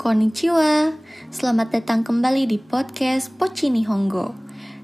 Konnichiwa, selamat datang kembali di podcast Pochi Nihongo.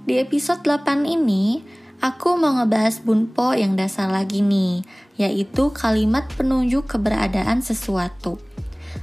Di episode 8 ini, aku mau ngebahas bunpo yang dasar lagi nih, yaitu kalimat penunjuk keberadaan sesuatu.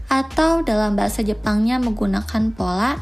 Atau dalam bahasa Jepangnya menggunakan pola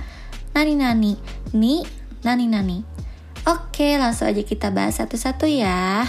nani-nani, ni, nani-nani. Oke, langsung aja kita bahas satu-satu ya.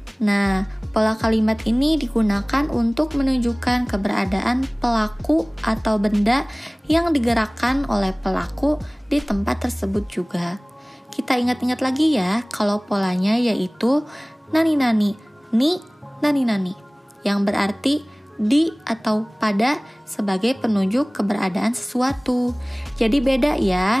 Nah, pola kalimat ini digunakan untuk menunjukkan keberadaan pelaku atau benda yang digerakkan oleh pelaku di tempat tersebut juga. Kita ingat-ingat lagi ya, kalau polanya yaitu nani-nani, ni, nani-nani, yang berarti di atau pada sebagai penunjuk keberadaan sesuatu. Jadi beda ya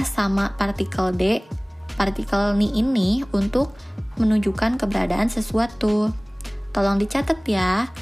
sama partikel D. Partikel ni ini untuk menunjukkan keberadaan sesuatu. Tolong dicatat ya.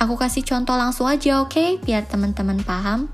Aku kasih contoh langsung aja, oke? Okay? Biar teman-teman paham.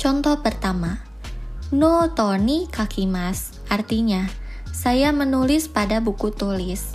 Contoh pertama. No toni kakimas. Artinya, saya menulis pada buku tulis.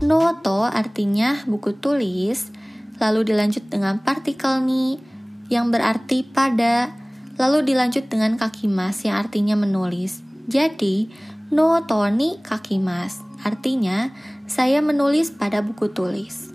Noto artinya buku tulis, lalu dilanjut dengan partikel ni yang berarti pada, lalu dilanjut dengan kakimas yang artinya menulis. Jadi, no toni kakimas. Artinya, saya menulis pada buku tulis.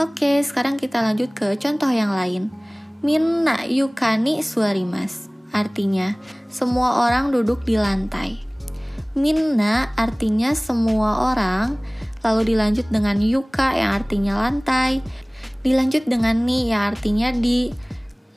Oke, sekarang kita lanjut ke contoh yang lain. Minna yukani suarimas. Artinya, semua orang duduk di lantai. Minna artinya semua orang, lalu dilanjut dengan yuka yang artinya lantai, dilanjut dengan ni yang artinya di,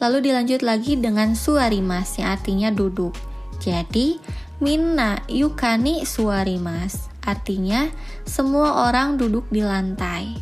lalu dilanjut lagi dengan suarimas yang artinya duduk. Jadi, Minna yukani suarimas. Artinya, semua orang duduk di lantai.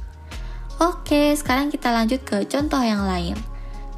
Oke, sekarang kita lanjut ke contoh yang lain.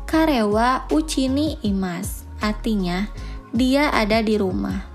Karewa uchini imas. Artinya, dia ada di rumah.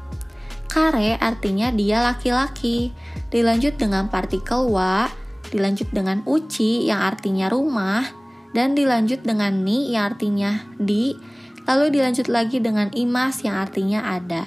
Kare artinya dia laki-laki. Dilanjut dengan partikel wa, dilanjut dengan uchi yang artinya rumah, dan dilanjut dengan ni yang artinya di, lalu dilanjut lagi dengan imas yang artinya ada.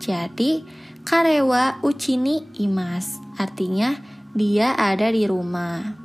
Jadi, karewa uchini imas, artinya dia ada di rumah.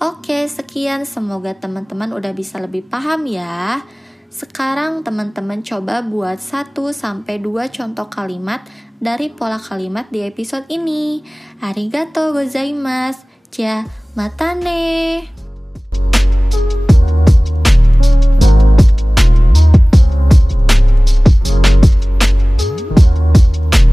Oke, sekian. Semoga teman-teman udah bisa lebih paham ya. Sekarang teman-teman coba buat 1 sampai 2 contoh kalimat dari pola kalimat di episode ini. Arigato gozaimasu. Ja, matane.